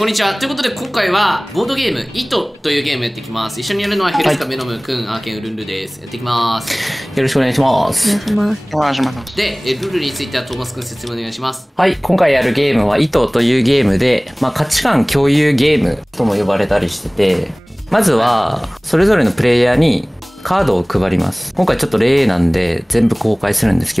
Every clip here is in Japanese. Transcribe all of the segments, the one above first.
こんにちは。ということで、今回は、ボードゲーム、糸というゲームやっていきます。一緒にやるのは、ヘルスカベノムくん、アーケンウルンルです。やっていきます。よろしくお願いします。お願いします。お願いします。で、えルールについては、トーマスくん説明お願いします。はい、今回やるゲームは、糸というゲームで、まあ、価値観共有ゲームとも呼ばれたりしてて、まずは、それぞれのプレイヤーにカードを配ります。今回ちょっと例なんで全部公開するんですけ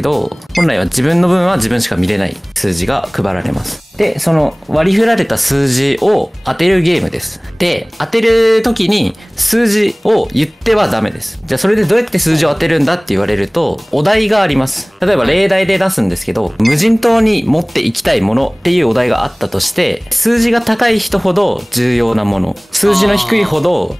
ど、本来は自分の分は自分しか見れない数字が配られます。で、その割り振られた数字を当てるゲームです。で、当てる時に数字を言ってはダメです。じゃあそれでどうやって数字を当てるんだって言われると、お題があります。例えば例題で出すんですけど、無人島に持っていきたいものっていうお題があったとして、数字が高い人ほど重要なもの、数字の低いほど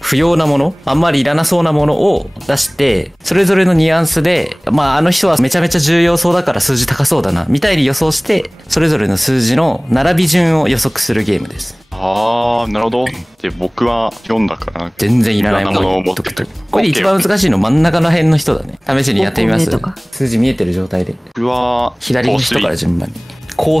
不要なもの、あんまりいらなそうなものを出して、それぞれのニュアンスで、まああの人はめちゃめちゃ重要そうだから数字高そうだな、みたいに予想して、それぞれの数字の並び順を予測するゲームです。あー、なるほど。で、僕は読んだから、全然いらないもののを持ってるこれ一番難しいの真ん中の辺の人だね。試しにやってみます。数字見えてる状態で。僕は、左の人から順番に。香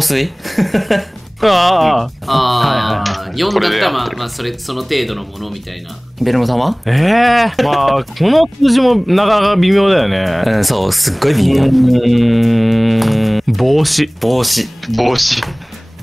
水？ああ、あー、はい読んだったら、まあ、まあ、それ、その程度のものみたいな。ベルモ様ええまあ、この数字もなかなか微妙だよね。うん、そう、すっごいう微ー妙。ん、帽子。帽子。帽子。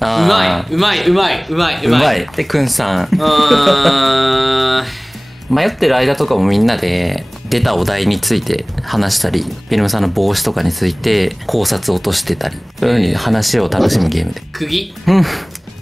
うあまい、うまい、うまい、うまい、ーうまい。で、くんさん。迷ってる間とかもみんなで出たお題について話したり、ベルモさんの帽子とかについて考察を落としてたり、そういうふうに話を楽しむゲームで。釘。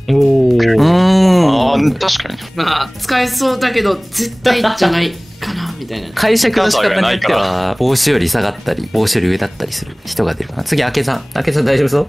おお。うーん。あー、確かに。まあ、使えそうだけど、絶対じゃないかな、みたいな。解釈の仕方によっては帽子より下がったり帽子より上だったりする人が出るかな次明けさん明けさん大丈夫そう？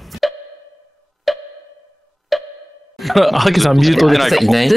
ハケさんミュートでないない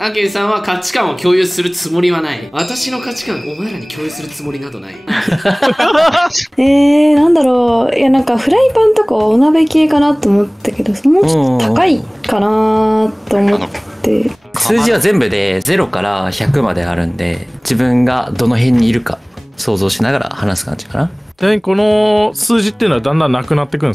アケンさんは価値観を共有するつもりはない。私の価値観、お前らに共有するつもりなどない。えー、なんだろう。いや、なんかフライパンとかお鍋系かなと思ったけど、そのちょっと高いかなと思って。数字は全部で0から100まであるんで自分がどの辺にいるか想像しながら話す感じかなちなみにこの数字っていうのはだんだんなくなってくるんで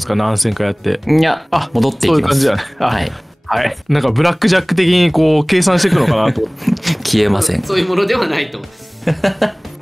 すか？何戦かやって。いやあ戻っていきますそういう感じだね。あはいはい。なんかブラックジャック的にこう計算していくのかなと。消えませんそういうものではないと。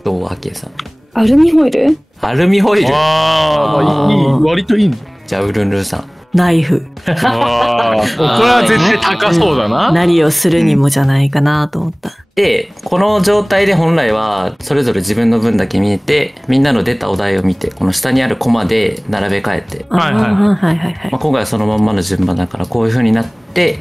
どう明けさん？アルミホイル？アルミホイルああ、まあいい、いい割といいんだ。じゃあウルンルンさんナイフ。ああ、これは絶対高そうだな。何をするにもじゃないかなと思った、でこの状態で本来はそれぞれ自分の分だけ見えてみんなの出たお題を見てこの下にあるコマで並べ替えて。はいはいはい。はいはいまあ、今回はそのまんまの順番だからこういう風になって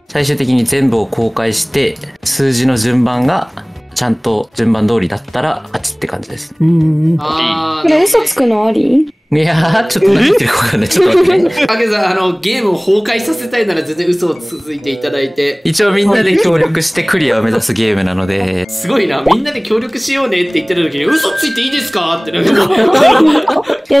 最終的に全部を公開して数字の順番がちゃんと順番通りだったら勝ちって感じです。うんあこれ嘘つくのあり？いやーちょっと何言ってるか分かんないちょっと待ってねあ。アケンさん、あの、ゲームを崩壊させたいなら全然嘘を続いていただいて。一応みんなで協力してクリアを目指すゲームなのですごいな、みんなで協力しようねって言ってる時に、嘘ついていいですかってなんかいや、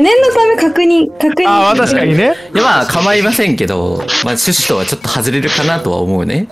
念のため確認、確認。ああ、確かにね。いやまあ構いませんけど、まあ、趣旨とはちょっと外れるかなとは思うね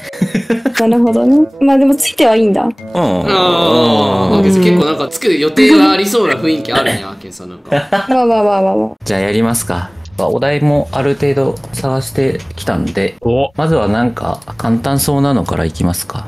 なるほどね。まあでもついてはいいんだ。うんああ、結構なんかつく予定がありそうな雰囲気あるね、アケンさんなんか。わわわわわ。じゃあやりますか。まあお題もある程度探してきたんでお、まずはなんか簡単そうなのからいきますか。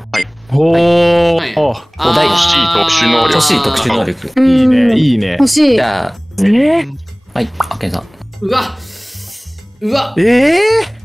ほはい。ー。お。題。欲しい特殊能力。欲しい特殊能力。あい。いね、い。いいね。欲しい。じ。ゃあえ？はい。あけんさん。うわ。うわ。ー、え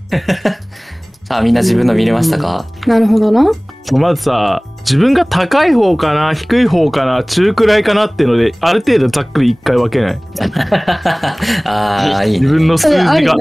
さあみんな自分の見れましたか？なるほどな。ー、まずさ、自分が高い方かな、低い方かな、中くらいかなっていうので、ある程度ざっくり一回分けない。ああいいね自分の数字が。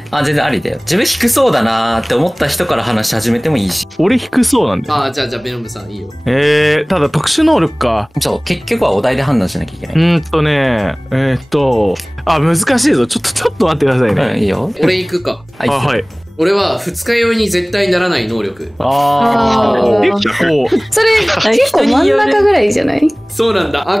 あ 全然ありだよ自分低そうだなーって思った人から話し始めてもいいし俺低そうなんだよ。あーじゃあじゃあベノムさんいいよ。えー、ただ特殊能力か。そう結局はお題で判断しなきゃいけなうい、ーんとね、えー、っと、あ、難しいぞ。ちょっと、ちょっと待ってくださいうん、ね。いいよ俺行くか。はいあ、はい。俺は二日酔いに絶対にならない能力。ああー結構、それ結構真ん中ぐらいじゃない？そうなんだ。ア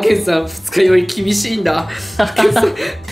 ケンさん二日酔い厳しいんだ。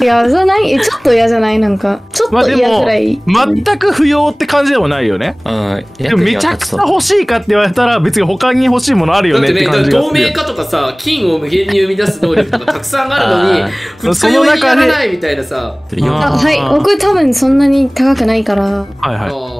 い や、じゃない？えちょっと嫌じゃない？なんか。ちょっと嫌ぐらい。、全く不要って感じでもないよね。うんでもめちゃくちゃ欲しいかって言われたら別に他に欲しいものあるよだってね、ねって感じが透明化とかさ、金を無限に生み出す能力とかたくさんあるのに あ、二日酔いにならないみたいなさ。あはい、僕多分そんなに高くないから。はいはい。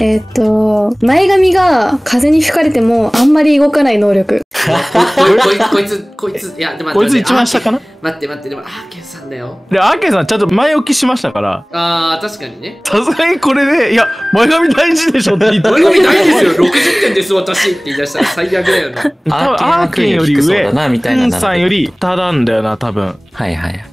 えーっと、前髪が風に吹かれてもあんまり動かない能力。ここいこいつこいついやでも待ってこいつ一番下かな？待って待ってでもアーケンさんだよで、アーケンさんちゃんと前置きしましたから、あー確かにねさすがにこれで、いや、前髪大事でしょって言って。前髪ないですよ60点です私って言い出したら最悪だよね 多分アアーーケンより上、そうだなみたいなクンさんより下なんだよな、多分。はいはい。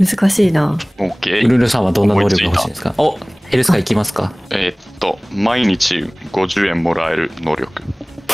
難しいな。オッケー。ウルルさんはどんな能力が欲しいんですか？おヘルスカいきますか？えーっと、毎日50円もらえる能力。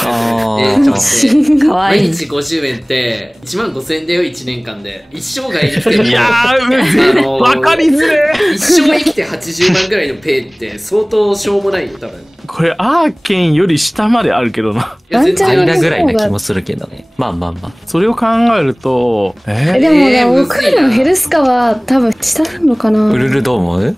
あえー、ちょっと待って。かわいい。毎日50円って1万5000円だよ1年間で。一生涯生きていやー、あのーわかりづれ一生生きて80万ぐらいのペイって相当しょうもないよ多分これ、アーケンより下まであるけどな。全ワンチャン然間ぐらいな気もするけどね。まあまあまあ。それを考えると、え？えでもね、えーむずいな僕らのヘルスカは多分下なのかなウルルどう思う？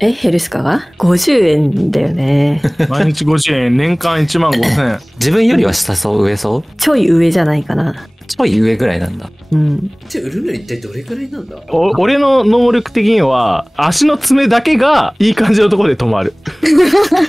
え、ヘルスカが ?50 円だよね。毎日50円、年間1万5000円。自分よりは下そう？上そう？ちょい上じゃないかな。ちょい上ぐらいなんだ。うん。じゃあウルル一体どれくらいなんだ？お俺の能力的には足の爪だけがいい感じのところで止まる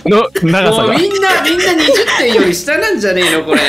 の長さがもうみんなみんな20点より下なんじゃねえのこれ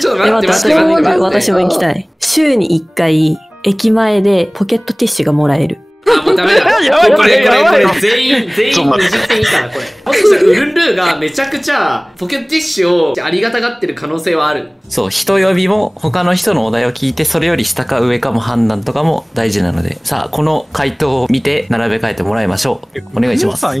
ちょっと待って待って待って私も行きたい。週に1回、駅前でポケットティッシュがもらえる。あ、もうダメだ。やばいこれ、これ、やばいこれ、全員、全員ちょっと待って20点以下だ、これ。もしかしたら、ウルンルーがめちゃくちゃ、ポケットティッシュをありがたがってる可能性はある。そう、人呼びも他の人のお題を聞いて、それより下か上かも判断とかも大事なので、さあ、この回答を見て並べ替えてもらいましょう。お願いします。さん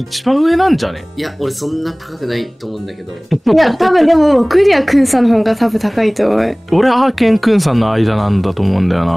一番上なんじゃね？いや、俺そんな高くないと思うんだけど。いや、多分でも僕よりはくんさんの方が多分高いと思う。俺アーケンくんさんの間なんだと思うんだよな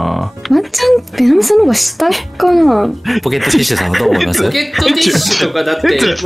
ワンチャン、ベナムさんの方が下かな？ポケットティッシュさんはどう思います？ポケットティッシュとかだって、もうえ、待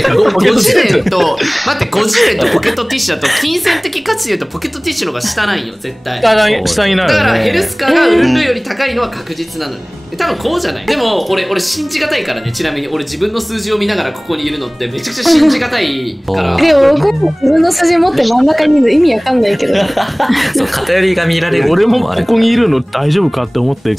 って、ご50円と、待って、50円とポケットティッシュ。だと、金銭的価値で言うとポケットティッシュの方が下なんよ、絶対。下が下になるだからねヘルスカがウルンルより高いのは確実なのね多分こうじゃない？でも俺俺信じがたいからね。ちなみに俺自分の数字を見ながらここにいるのってめちゃくちゃ信じがたいから。でも僕も自分の筋持って真ん中にいるの意味わかんないけど。そう、偏りが見られる。俺もここにいるの大丈夫かって思ってる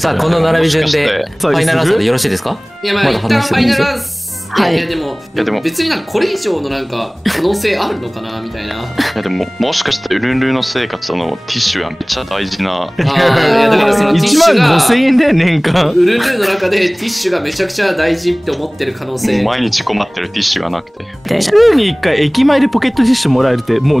さあ、この並び順で、ファイナルアンサーでよろしいですか？いやまあ一旦ファイナルアンスはい。いやでもいやでも。別になんかこれ以上のなんか可能性あるのかなみたいな。いやでももしかしてウルンルの生活のティッシュはめっちゃ大事な。あーいやだからそのティッシ1ュ万が5000円で年間ウルンルの中でティッシュがめちゃくちゃ大事って思ってる可能性。毎日困ってるティッシュがなくて。週に1回駅前でポケットティッシュもらえるってもう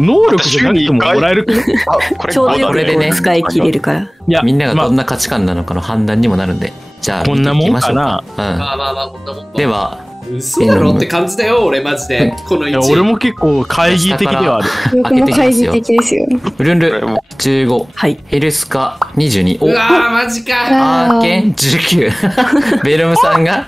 能力じゃなくてももらえるあこれちょうどよくこれでね。使い切れるから。いやみんながまあどんな価値観なのかの判断にもなるんで、じゃあ、こんなもんかな。う。か。まあまあまあこんなもんうん。か。では、嘘だろって感じだよ俺マジで。この位置。いや俺も結構懐疑的ではある僕も懐疑的ですよ。ウルンルこれも15、はい。ヘルスカ22、おうわーマジか。アーケン19、ベルムさんが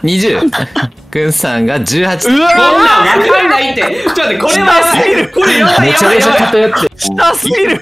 20、クンさんが18。うわこんなんわかんないって。ちょっと待ってこれはこれやばいめちゃめちゃやばいやばい偏ってる。下すぎる。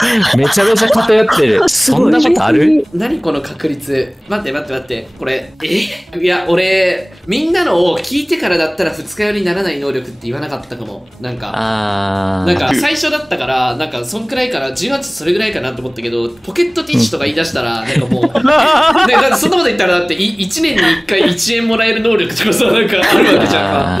めちゃめちゃ偏ってる。そんなことある？何この確率？待って待って待って。これえ？いや俺みんなのを聞いてからだったら二日酔いにならない能力って言わなかったかも。なんかあー。なんか最初だったからなんかそんくらいかな18それぐらいかなと思ったけどポケットティッシュとか言い出したらなんかもう ねだってそんなこと言ったらだって1年に1回1円もらえる能力とかさなんかあるわけじゃ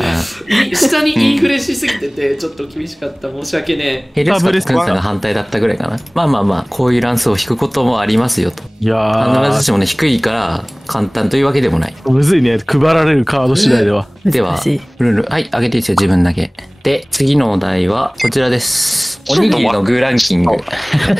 ん。下にインフレしすぎててちょっと厳しかった。申し訳ねヘルスさんが反対だったぐらいかな。まあまあまあ、こういう乱数を引くこともありますよと。いや必ずしもね、低いから簡単というわけでもない。ーむずいね配られるカード次第ではでは難しい、ルール、はい、上げていいですよ、自分だけ。で、次のお題はこちらです。おにぎりのグーランキング。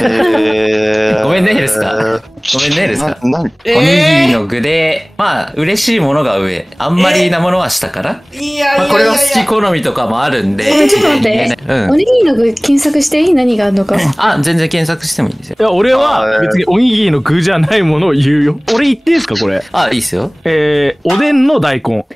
えーごめんねヘルスカごめんねヘルスカな何おにぎりの具で、まあ、嬉しいものが上。あんまりなものは下から。いやいやいやいや、まあ、これは好き好みとかもあるんで。ごめんちょっと待って。おにぎりの具検索していい？何があるのか。あ、全然検索してもいいですよ。いや俺あはー別におにぎりの具じゃないものを言うよ俺言っていいですかこれ？あ、いいっすよ。えー、おでんの大根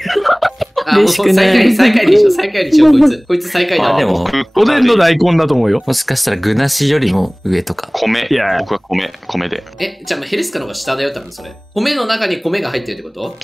嬉しくない。最下位最下位にしよう最下位にしようこいつ。こいつ最下位だあ、でも、おでんの大根だと思うよ。もしかしたら具なしよりも上とか。米。いや。僕は米米で。えじゃあヘルスカの方が下だよ多分それ。米の中に米が入ってるってこと？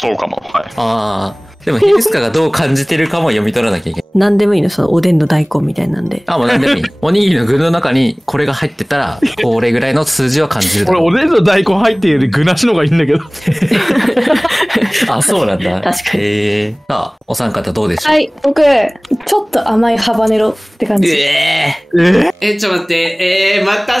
そうかもはい。ああ、でもヘルスカがどう感じてるかも読み取らなきゃいけない。何でもいいの、そのおでんの大根みたいなんで。あ、もう何でもいい。おにぎりの具の中にこれが入ってたら、これぐらいの数字は感じるだ俺、ろう。おでんの大根入っているより具なしの方がいいんだけど。あ、そうなんだ。確かにへえ。さあ、お三方どうでしょう？はい、僕、ちょっと甘いハバネロって感じ。えええ、ちょっと待って、えー、また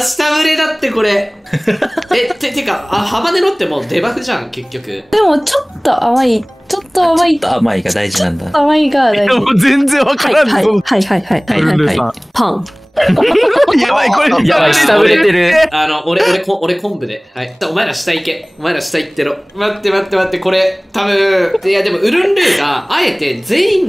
下振れだってこれ。え、て、てか、あ、ハバネロってもうデバフじゃん、結局。でも、ちょっと甘い、ちょっと甘い、ー、甘いが大事なんだ。甘いが大事。全然わかはいらんぞ。はいはいはいはいはいはいはい。ルンルンさパン。ん。やばい、これ、やばい、下振れてる。あの、俺、俺、こ俺、昆布で。はい。お前ら下行け。お前ら下行ってろ。待って待って待って、これ、多分、いや、でも、ウルンルーが、あえて全員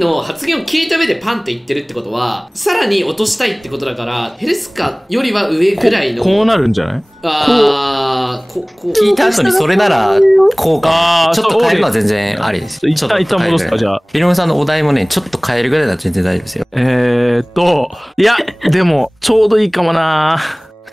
の発言を聞いた上でパンって言ってるってことは、さらに落としたいってことだから、ヘルスカよりは上ぐらいの。こうなるんじゃない？あー、こ、こう。聞いた後にそれなら、こうかちょっと変えるのは全然ありです。一旦、一旦戻すか、じゃあ。ビロムさんのお題もね、ちょっと変えるぐらいなら全然大丈夫ですよ。えーっと、いや、でも、ちょうどいいかもな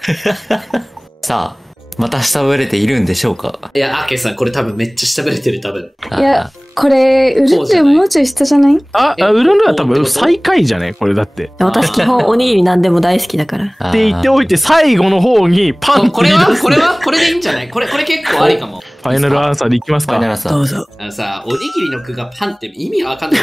さあ、また下振れているんでしょうか？いや、アーケーさん、これ多分めっちゃ下振れてる、多分。いや、これ、ウルルンもうちょい下じゃない？あ、ウルンルンは多分最下位じゃね？これだって。私基本おにぎり何でも大好きだから。って言っておいて、最後の方にパンってこれは。これは、これでいいんじゃない？これ、これ結構ありかも。ファイナルアンサーでいきますか？ファイナルさどうぞ。あのさ、おにぎりの具がパンって意味わかんない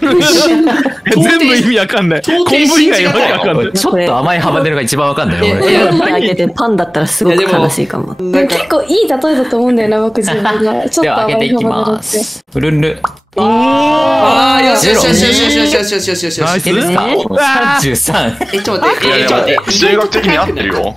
全部意味わかんない。到昆底布以外わかんない。ちょっと甘いハバネロが一番わかんないよ、え俺。いやパンだったらすごく悲しいかも。結構いい例えだと思うんだよな、僕自分が。ちょっと甘いハバネロって。ます。ウルンル。あー、よしよしよしよしよしよしよしよしよしよしよし。ナイスヘルスかえ ?33。え、ちょっと待って、いやえ、ちょっと待って。数学的に合ってるよ。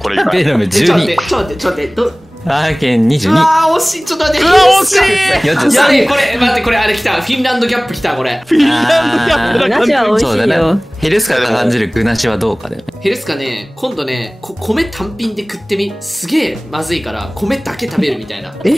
これぐらい。ベノムえちょっと待っ12て、。ちょっと待って、ちょっと待って、ど、アーケンう22。わー、惜しい、ちょっと待って、うわ惜しいいや、43。ね、これ、待って、これあれ来た、フィンランドギャップ来た、これ。フィンランドキャップだナシは美味そうだねしいよ。。ヘルスカが感じる具なしはどうかだよね。ヘルスカね、今度ね、こ米単品で食ってみ、すげえまずいから、米だけ食べるみたいな。え、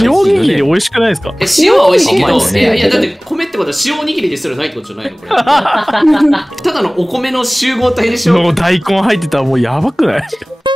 塩おにぎり美味しくないですか？え、塩は美味しいけど、ねいやいや、だって米ってことは塩おにぎりですらないってことじゃないのこれ。ただのお米の集合体でしょもう大根入ってたらもうやばくない？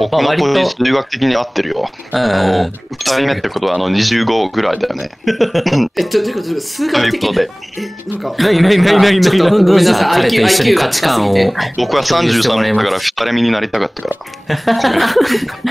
僕のポジ数学的に合ってるよ。うんうんあの、二人目ってことはあの25ぐらいだよね。え、どどういうことどういうこと数学的にうことで、え、なんか。ないないないないないごめんなさい、彼と IQ, 一緒に価値観をて。僕は共有してもらい33ますだから二人目になりたかったから。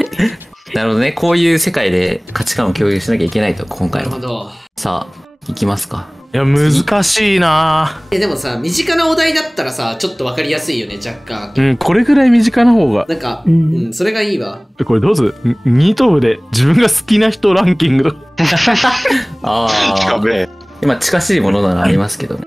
なるほどね。こういう世界で価値観を共有しなきゃいけないと、今な回は。るほど。さあ、行きますか。いや、難しいなえ、でもさ、身近なお題だったらさ、ちょっとわかりやすいよね、若干。うん、これぐらい身近な方が。なんか、ううんん、それがいいわ。これどうぞ、ニート部で自分が好きな人ランキングとか。ああ。今近しいものならありますけどね。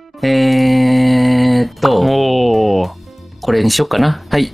えーっと、おー。これにしよっかな。はい。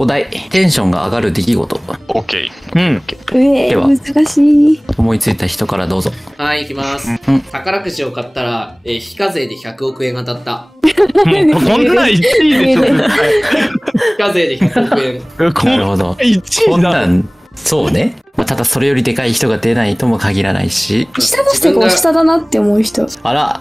お題。テンションが上がる出来事。オッケうん。うえでは難しい。思いついた人からどうぞ。はい、行きます。うん宝くじを買ったら、えー非課税で100億円当たった。もうこんな1位でしょ。非課税で100億円。こん なるほど。1位だ。こんなん、そうね。まあ、ただそれよりでかい人が出ないとも限らないし。下出してこう下だなって思う人。あら、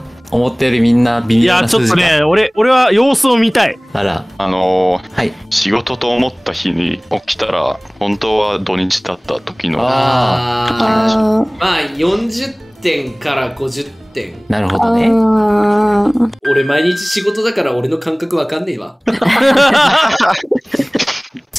思ったよりみんな微いや、妙な数字ちょっとね、俺、俺は様子を見たい。あら、あのーはい。仕事と思った日に起きたら、本当は土日だった時の。あああー。まあ、40点から50点。なるほあ。どね。ああ。俺、毎日仕事だから俺の感覚わかんねえわ。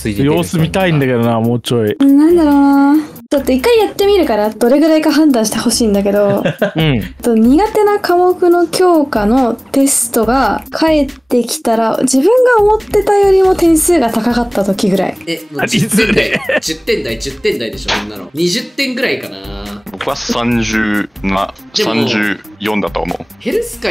ついて出る様子見たいんだけどな、もうちょい。なんだろうな。ちょっと一回やってみるから、どれぐらいか判断してほしいんだけど、うん。と苦手な科目の教科のテストが返ってきたら、自分が思ってたよりも点数が高かった時ぐらい。え、もうありづ10点れ台、10点台、10点台でしょ、こんなの。20点ぐらいかな。僕は30な、でも34だと思う。ヘルスカ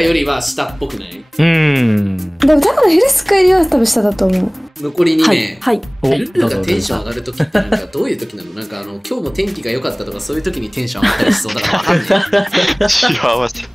よりは下っぽくない？うん。でも多分ヘルスカよりは多分下だと思う。残り2はい名。。はい。おルルがテンション上がるときってなんかどういうときなの？なんかあの今日も天気が良かったとかそういうときにテンション上がったりしそうだからわかんない。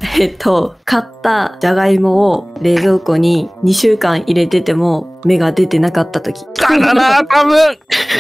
えっと、買ったじゃがいもを冷蔵庫に2週間入れてても芽が出てなかった時。だな、多分。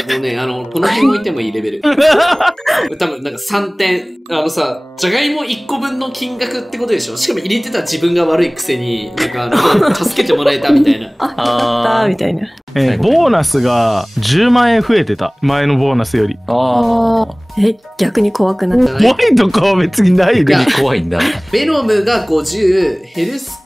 もうね、あの、この辺置いてもいいレベル。多分なんか3点。あのさ、じゃがいも1個分の金額ってことでしょ？しかも入れてた自分が悪いくせに、なんかあの、助けてもらえたみたいな。あ、よかったみたいな。えーボーナスが10万円増えてた。前のボーナスより。ああ。え、逆に怖くなった？怖いとかは別にないで逆に怖いんだ。ベノムが50、ヘルス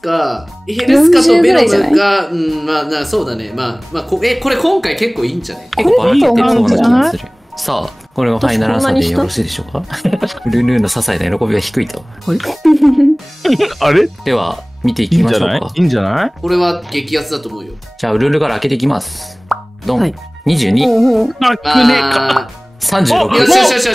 カ、ヘルスカとベノムが、うん、まあ、なそうだね。まあ、まあ、こえ、これ今回結構いいんじゃない？結構バラけてるそうな気がする。さあ、これがファイナルアンサーでよろしいでしょうか？ルンルンの些細な喜びが低いと。あれ？では、見ていきましょうか。いいんじゃない？これは激アツだと思うよ。じゃあ、ルンルンから開けていきます。ドン。はい22、ほうほうなくねか。あ36。ーよしよしよしよ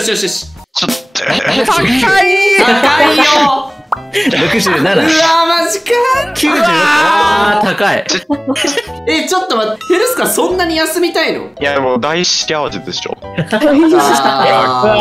しよしよし。ちょっと、高い高いよ67。うわー、マジか96。あー、高い。え、ちょっと待って、ヘルスカそんなに休みたいの？いや、もう大幸せでしょ。あか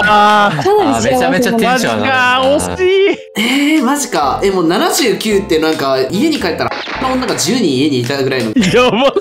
あー、り幸せめちゃめちゃテンション上がかるな。惜しいーえー、マジか。え、もう79ってなんか、家に帰ったら、あの女が10人家にいたぐらいの。や ば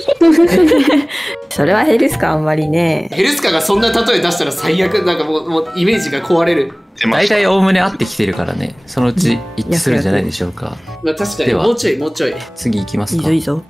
それはヘルスかあんまりね。ヘルスカがそんな例え出したら最悪、なんかもう、もうイメージが壊れる。大。体おおむね合ってきてるからね。そのうち一致するんじゃないでしょうか。まあ、確かに、ではもうちょい、もうちょい。次行きますかいいぞいい。ぞ。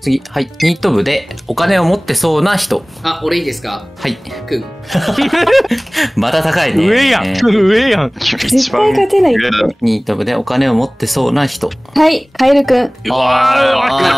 次。はい。ニート部でお金を持ってそうな人。あ、俺いいですか？はい。くん。また高いね。上やんね 上やん絶対勝てないニート部でお金を持ってそうな人。はいカエルくんうわーわかんね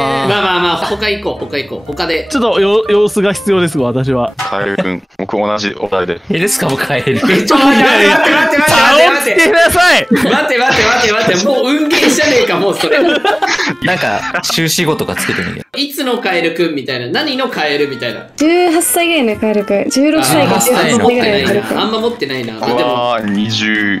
まあまあまあ、他行こう、他行こう。他でえ。ちょっとよ様子が必要です私はカエル君、僕同じお題で。ヘルスカも買える。え、ちょ、待って待って待って待って差待をつけって待ってなさい待って待って待って待って、もう運ゲーじゃねえか、もうそれ。なんか、終止語とかつけてみる。いつのカエルくんみたいな。何のカエルみたいな。18歳ぐらいのカエルくん16歳かあ18歳18歳んま持ってぐらないいな。あんま持ってないな。まあでも、は20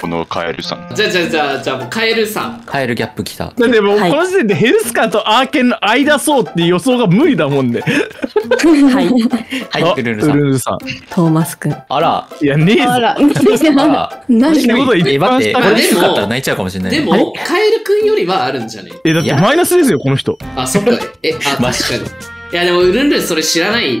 このカエルさん。じゃあじゃあじゃあ、じゃあもうカエルさん。カエルギャップきた。だってもうはいこの時点でヘルスカーとアーケンの間そうって予想が無理だもんねはい。はい、ウルルさん。ウルルさんトーマスくん。あら、いやねえぞあらあら。何？ってことは一え、待って、番下これまあでかったら泣いちゃうかもしれない。でも、カエルくんよりはあるんじゃね？えだってマイナスですよこの人あ、そっか。え、あ、確かに。いや、でも、ウルンルンそれ知らない。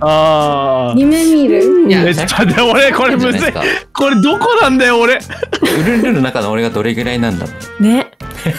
あー夢見る？いやえちょっと待って俺これむずい。これどこなんだよ俺ウルンルンの中の俺がどれぐらいなんだろう。ね。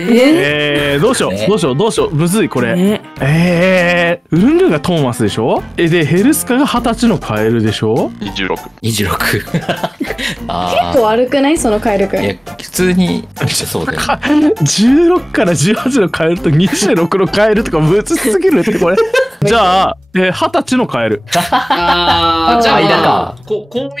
え？ー、どうしよねうどうしようどうしようむずいこれね。えー、ウルンルンがトーマスでしょ？えでヘルスカが二十歳のカエルでしょ？26。26。あ結構悪くない？そのカエルくあ。いやん、普通に、そうだよ。か16から18のカエルと26のカエルとかむずすぎるってこれじゃあえー二十歳のカエル。あー、じゃ間あか、ここう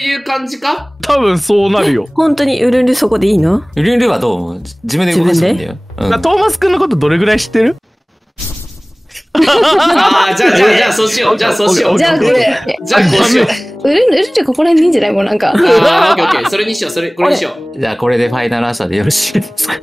いう感じか？多分そうなるよ。本当にウルンルそこでいいの？ウルンルンはどう？思う自分で動かすんだよ。うトーマスくんのことどれぐらい知ってる？あー、じゃあ、じゃあ、じゃあ、そうしよう。じゃあ、そうしよう。じゃあこれ。じゃあ、こうしよう。ウルンウルンってここら辺にいいんじゃない？もうなんか。あー、オッケーオッケー。それにしよう。それ、これにしよう。じゃあ、これでファイナルアンサーでよろしいですか？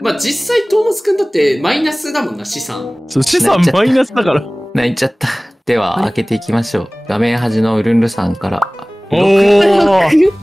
まあ、実際、トー。マスくんだって、マイナスだもんな、資産。そう資産マイナスだから泣いちゃった。では、開けていきましょう。画面端のウルンルさんから。おー。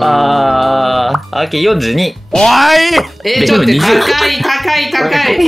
ああー、開け42。おい。えー、ちょっと待って、でも20高い、高い、高い。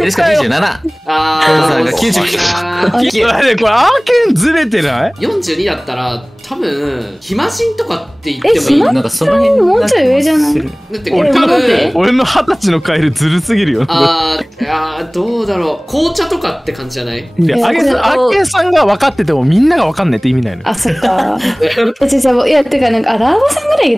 ですか27。あー、トーマスさんが99あーいやねこれアーケンずれてない？42だったら、多分、暇人とかって言ってもいい。なんかその辺もうちょい上じゃない？だって、俺多分、俺の二十歳のカエルずるすぎるよ。あーあー、どうだろう。紅茶とかって感じじゃない？いやえアーケンさんアーケンさんが分かっててもみんなが分かんないって意味ないの。よあそっか。えじゃじゃいやてかなんかあラーバさんぐらい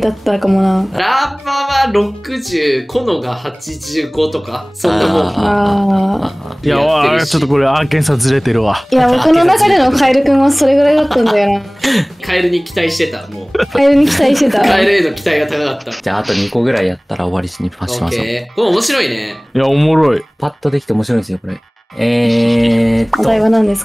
だったかもな。ラーマは60、コノが85とか、そんなもん。ああいやちょっとこれアーケンさんずれてるわーいや僕の中でのカエルくんはそれぐらいだったんだよな カエルに期待してた、もう。カエルに期待してたカエルへの期待が高かった。じゃあ、あと2個ぐらいやったら終わりにしオましょう。ッケー。これ面白いね。いやおもろいパッとできて面白いんですよ、これ。えーっと、お題は何です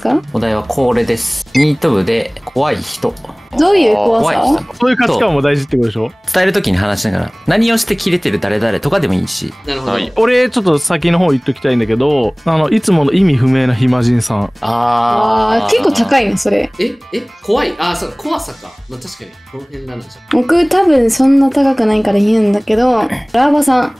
か？お題はこれです。ニート部で怖い人。どういう怖怖い。そういう価値観も大事ってことでしょ？伝えるときに話しながら、何をしてキレてる誰々とかでもいいし。なるほど。はい俺ちょっと先の方言っときたいんだけどあのいつもの意味不明な暇人さんああー結構高い。いなそれえ、え、怖い？あー、そう、怖さか。まあ確かに、この辺だな、じゃ僕多分そんな高くないから言うんだけど ラーバさん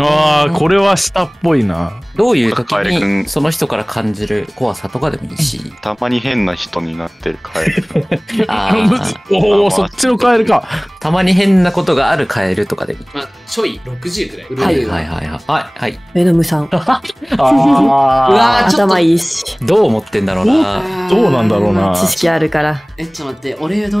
あーこれは下っぽいなどういう時に、君その人から感じる怖さとかでもいいし。たまに変な人になってるカエル。あむずおお、そっちのカエルか。たまに変なことがあるカエルとかで。まあ、ちょい60くらい。はいははいはいはい。はい、はい。ベノムさん。あうわ頭いいし。どう思ってんだろうな。どうなんだろうな知識あるから。え、ちょっと待って、俺ど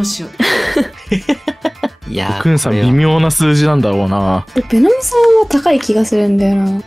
うしよう。いやーくんさん微妙な数字なんだろうな。えベノムさんは高い気がするんだよな。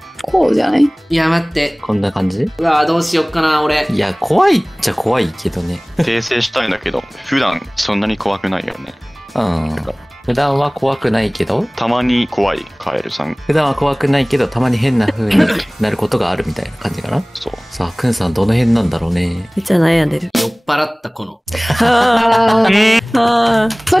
こうじゃない？いや、待って。こんな感じ？うわーどうしよっかな、俺。いや、怖いっちゃ怖いけどね。訂正したいんだけど、普段そんなに怖くないよね。うん。普段は怖くないけど、たまに怖いカエルさん。普段は怖くないけど、たまに変な風になることがあるみたいな感じかな？そう。さあ、くんさんどの辺なんだろうね。めっちゃ悩んでる。酔っ払ったこの。あー あそ怖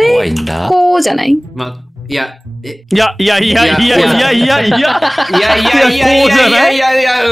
れ、いんだ。こうじゃない？ま、いや、え、いやいやいやいやいやいやいや。いやいやいやいやいやいやいやいや、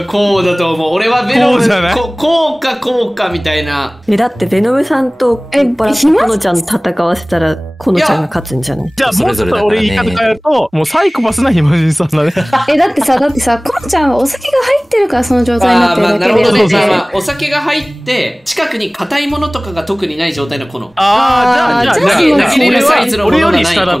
うん、こうだと思う。俺はベロムこうじゃないこうかこうかみたいな。え、だってベノムさんとえ酔っ払ったコノちゃん戦わせたら、コノちゃんが勝つんじゃないじゃあもうちょっと俺言い方変えると、もうサイコパスな暇人さんだね。え、だってさ、だってさ、コンちゃんはお酒が入ってるからその状態にな、ってるだなるほどね。けであってまあまあ、お酒が入って、近くに硬いものとかが特にない状態のこの。ああ、じゃあ、じゃあ、あーじゃあ投げれるサイズのも俺よのがないり下だ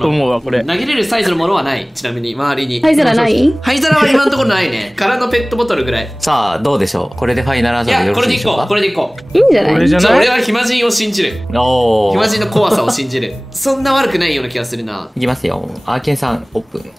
と思うわ、これ。投げれるサイズのものはない。ちなみに、周りに。灰皿ない灰皿は今のところないね。空のペットボトルぐらい。さあ、どうでしょうこれでファイナルアン、サーでよこれでいこう。ろしいでしょうかこれでいこう。いいんじゃない俺じゃないじゃあ俺は暇人を信じる。お。暇人の怖さを信じる。そんな悪くないような気がするな。いきますよ。アーケンさん、オープン。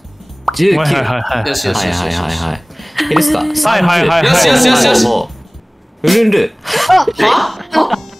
19。はいはいはい。よしよしよしよし。いい。ですかはいはいはいよしよしよしよしうるんる。は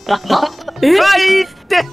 はいって。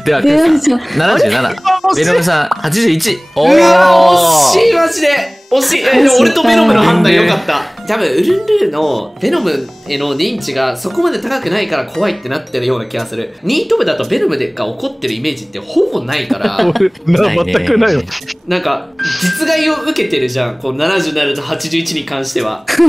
では、ベノムさん、77。ベノムさん、81。おうわ惜しい。いマジで。惜しい。えでも俺とベノムの判断良かった多分ウルンルーのベノムへの認知がそこまで高くないから怖いってなってるような気がする。ニート部だとベノムが怒ってるイメージってほぼないから。俺な全くないよ。なんか実害を受けてるじゃん。こう77と81に関しては。ここ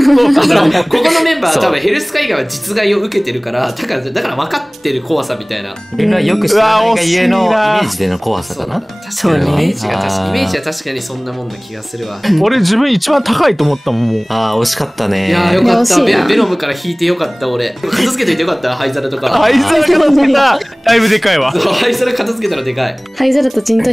のメンバーは多分ヘルスカ以外は実害を受けてるからだからだから分かってる怖さみたいな。俺がよく知らないがゆえのイメうわ惜しいな。ージでの怖さかな。確かそうイメージが確かイメージは確かにそんなもんな気がするわ。俺自分一番高いと思ったもん、もう。ああ、惜しかったね。いやーよかったベベノムから引いてよかった俺片付けといてよかった灰皿とかあいつら片付けただいぶでかいわ。そう灰皿片付けたらでかい灰皿とジント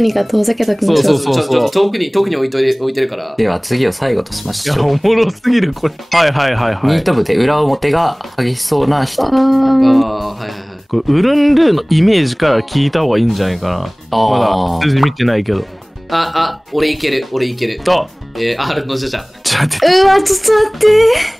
ニカ遠ざけときましょう。そうそうちょちょっと遠くに遠くに置いといて置いてるからでは次を最後としまいや、しょう。おもろすぎる、これ。はいはいはいはい。ニート部で裏表が激しそうな人。ああはいはいはいこれウルンルーのイメージから聞いた方がいいんじゃないかな。あまだ数字見てないけど。ああ俺いける俺いけると、えー、R のじゃじゃちょっと待って。うわ、ちょっと待って。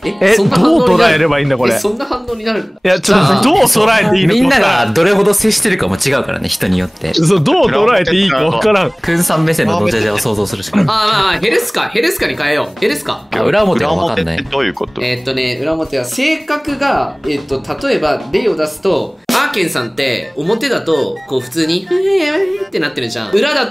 え、えそんな反どう捉え応になるればいいんだ、これ？そんな反応になるんだや、ちょっと、どう捉えていいのみんなかがどれほど接してるかも違うからね、人によって。そう、どう捉えていいかわからん。くんさん目線のドジャジャを想像するしかない。ああまあヘルスカヘルスカに変えようヘルスカあ裏表が分かんないどういうことえーっとね、裏表は性格が、えーっと、例えば例を出すと、アーケンさんって表だと、こう普通に、ふーやめーってなってるじゃん。裏だ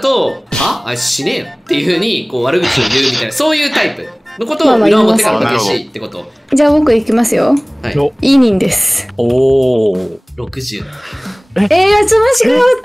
と、は？あいつ死ねえよっていう風に、こう悪口を言うみたいな、そういうタイプのことを裏表からます激しいってこと。じゃあ僕行きますよ。はい。よイーニンです。おー。60。えー、ちょっ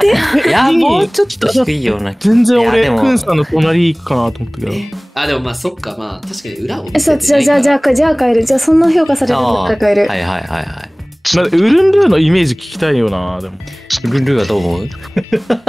と待って。いや、もうちょっと低いような気全然俺、くんさんの隣行くかなと思ったけど。あ、でもまあそっか、まあ確かに裏を見え、そう、せてじゃあ、じゃあ、じゃあ。あ、じゃあ変える。じゃあ、そんな評価されるんだったら変える。はいはいはいはい。まあウルンルーのイメージ聞きたいよな、でも。ルンルーはどう思う？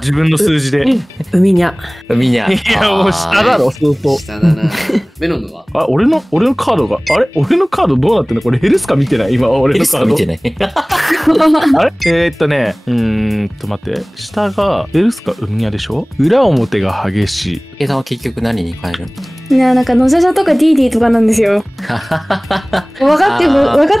自分の数字で。い海にゃ。みんな。や、もう下だろ、相当。下だな。ベノムは？あ、俺の、俺のカードが、あれ？俺のカードどうなってんの？これヘルスか見てない？今、俺のカード。スか見てない。あれ？えー、っとね、うーんと待って。下が、ヘルスか海屋でしょ？裏表が激しい。計算は結局何に変えるいや、なんか、のじゃじゃとかディーディーとかなんですよ。分かって分か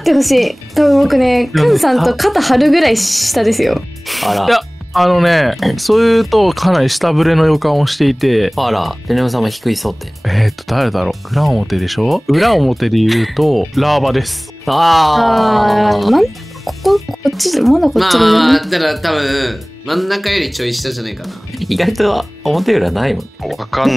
ってほしい。多分僕ね、くんさんと肩張るぐらい下ですよ。あらいや。あのね、そういうとかなり下振れの予感をしていて、あら。テネムさんも低いそうって。えー、っと、誰だろう裏表でしょ？裏表で言うと、ラーバです。あー、あなんここ、こっちで、まだこっちで、まあまあまあ、だから多分、真ん中よりちょい下じゃないかな。意外と表裏ないもん。わかん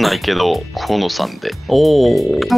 ないけど、河野さんで。おー。うー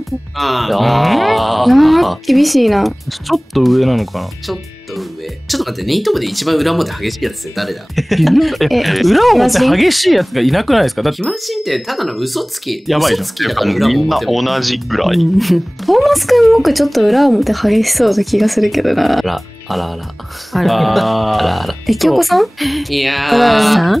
ん。ああなあー。厳しいな。ちょっと上なのかなあ、ちょっと上。ちょっと待って、ニート部で一番裏表激しいやつって誰だ？え え、裏表激しいやつがいなくないですか？だって、暇人ってただの嘘つき。やばいじゃん嘘つきだから裏みんな。同じぐらい。トーマスくん僕ちょっと裏表激しそうな気がするけどな。あ。ら。あらあら。あら。ああらあら。えきおこさん？いやさん？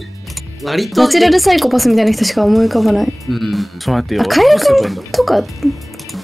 ー、割と。ナチュラルサイコパスみたいな人しか思い浮かばないうん。ちょっと待ってよあカエルどうすればいいんだとか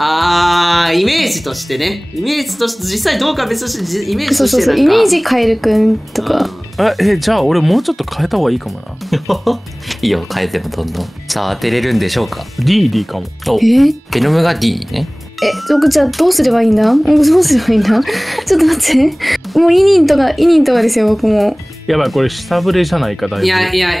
あー、イメージとしてね。イメージとして、実際どうかは別として、じイメージそうそうとしてなんか。そうイメージカエルくんとかあえじゃあ俺もうちょっと変えた方がいいかもな いいよ、変えてもどんどん。さあ、当てれるんでしょうか？D でいいかもおえ、ーベノムが D ね。え僕じゃあどうすればいいんだ？僕どうすればいいんだ？ちょっと待ってもうイニンとかイニンとかですよ僕もやばいこれ下振れじゃないかだいぶいやいや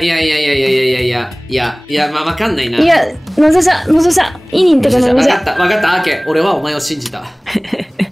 いやいやいやいやいやいやいやいやいやまあわかんないな。いやのぞじゃのぞじゃイニンとかのぞじゃわかったわかったアーケン俺はお前を信じた。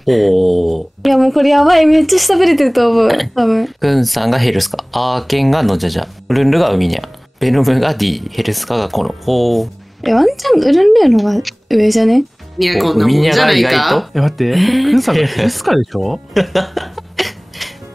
おー。いやもうこれやばいめっちゃ下振れてると思う多分くんさんがヘルスカ。アーケンがノジャジャ。ルンルがウミニャ。ベノムが D。ヘルスカがこの。ほー。えワンチャンウルンルーの方が上じゃねいやこんなもんじゃないか？え待ってくんさんがヘスカでしょ？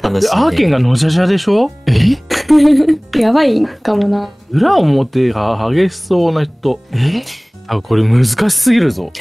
楽しい、ね。でアーケンがノジャジャでしょ？え？やばいかもな。裏表が激しそうな人。え？あこれ難しすぎるぞ。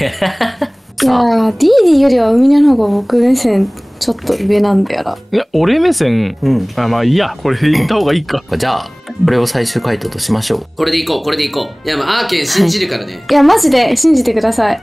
いやー DD よりは海の方が僕目線ちょっと上なんだよないや俺目線うん。あまあいいやこれ言った方がいいか じゃあ、これを最終回答としましょう。これでいこうこれでいこう。いやまあアーケン信じるからね。いやマジで信じてください。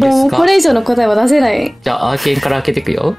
もうこれ以上の答えは出せないじゃあ、アーケンから開けていくよ。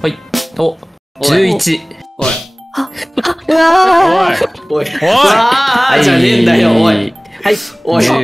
はい。お、おい11。おいうわおいおい。ああじゃねえんだよおい。はい。おい、おい、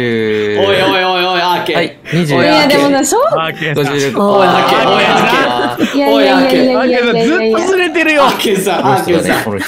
おい、おい、アーケ。はい、20。いや、でもな、そう？あアーケ。おい、あけ、おい、あけ。いやい、や、いや、いやケずっとずれてるよ。アーさん、アさん。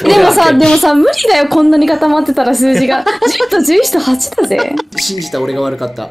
でもさ、でもさ、無理だよ、こんなに固まってたら数字が。ちょっと十一と八だぜ。信じた俺が悪かった。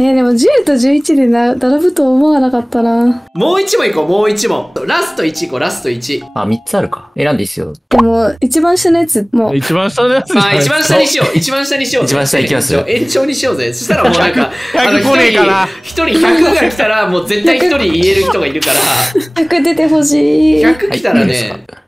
え、でも10と11で並ぶと思わなかったな。もう一問いこう、もう一問。ラスト1いこう、ラスト1。あ、3つあるか。選んでいいっすよ。でも、一番下のやつ、もう。一番下のやつまあ、一番下にしよう。一番下にしよう一番下いきます？よ延長にしようぜ。そしたらもうなんか 100あの一人一人100が来たらもう絶対一人言える人がいるから。100出てほしい。100来たらはいいいですねか？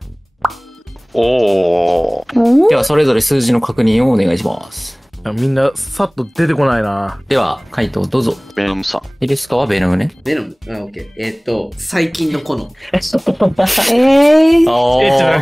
おおおでは、それぞれ数字の確認をお願いします。みんなさっと出てこないな。では、回答どうぞ。ベノムさん。ヘルスカはベノムね。ベノム。あオッケー。えーっと最近のこの。えー、えちょっ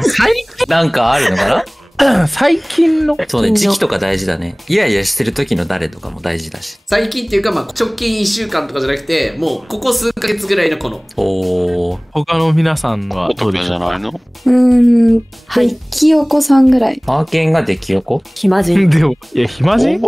と最なんかあるのかな？最近の？そうね、時期とか大事だね。イライラしてる時の誰とかも大事だし。最近っていうかまあ直近1週間とかじゃなくてもうここ数ヶ月ぐらいのこのおー。他の皆さんはどうでしょうか？じゃないのうーん、はい。きよこさんぐらい。アーケンがデキヨコ？暇人。でもいや暇人？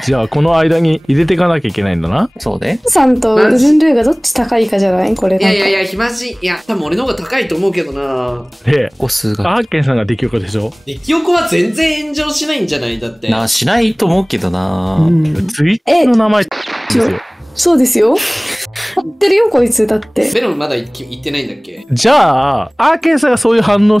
じゃあこの間に入れていかなきゃいけないんだなそうね。さんとウルンルーがどっち高いかじゃない？これなんか。いやいやいや暇人いや多分俺の方が高いと思うけどなでここ数が。アーケンさんができるかでしょ？デキヨコは全然炎上しないんじゃない？だってな、しないと思うけどな。うんツイッターの名前ですよそうですよ。知ってるよ、こいつ。だって。ベノムまだ言言ってないんだっけ？じゃあアーケンさんがそういう反応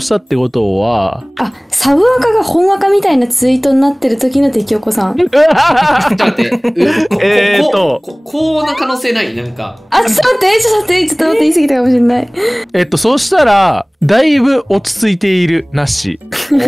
したってことは？あ、サブアカが本アカみたいなツイートになってる時の出来おこさん。ちょっと待って。えーっとこうな可能性ない？なんか。あ、ちょっと待って、ちょっと待って、ちょっと待って、言い過ぎたかもしれない。えっとそうしたらだいぶ落ち着いているなし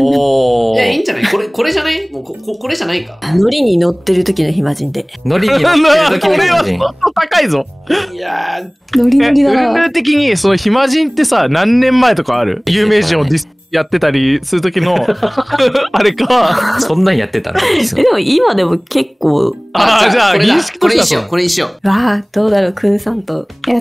おいや、いいー。んじゃない？これ、これじゃない？もうこ、ここれじゃないか。ノリに乗ってる時の暇人で。ノリに乗ってる時これはの 人相当高いぞ。いやノリノリだな。ルル。的にその暇人ってさ何年前とかある？有名人をディスやってたりする時の あれかそんなんやってたら。え、でも今でも結構、あーじゃあこれだ認識ことれにしよう、してはそうこれにしよう。わあ、どうだろう、くんさんと。いや、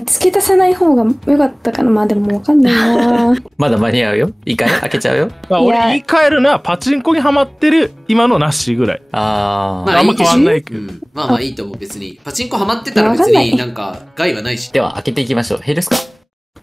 付け足さない方が良かったかな。まあでもわかんないな。まだ間に合うよ。いいかい？開けちゃうよ。俺言い換えるのはパチンコにはまってる今のなしぐらいあー。まあんま変わんないけどうん、まあまあいいと思う、別に。パチンコハマってたら別になんか害はないし。では、開けていきましょう。ヘルスカ。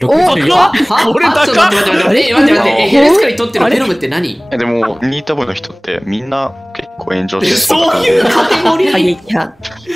お64。は俺高っ。あちょっと待って待って待って、え、待って待って、え、ヘルスカにとってのベノムって何？えでもニータボの人ってみんな結構炎上えしてそういうカテゴリ過ー。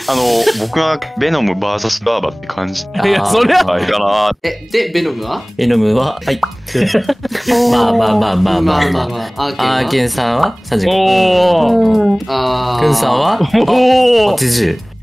あの僕はベノム VS バーバって感じ。いやそれは。はいかなえ、で、ベノムは？ベノムは、はい。まあまあまあまあまあ。まあ。まあ、アーケンさんは35。お。あー。くんさんは？おー。80。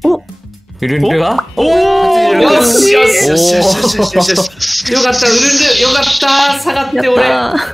おウルンルは？およー！しよしよしよしよしよしよし。よかった、ウルンル、よかった、下がって俺、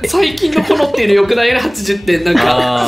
最近のこのっていうのよくないね、80点、なんか、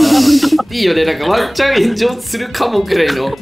いいよね、なんかワンチャン炎上するかもぐらいの。惜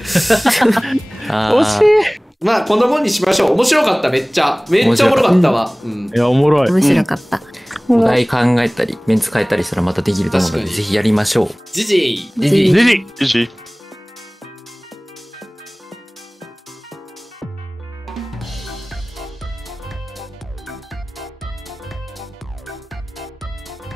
しい。まあこんなもんにしましょう。面白かっためっちゃ。めっちゃおもろかったわ。うん。い。やおもろい。面白かった。お題考えたりメンツ変えたりしたらまたできると思うのでぜひやりましょう。ジジイ。ジジイ。ジジジジ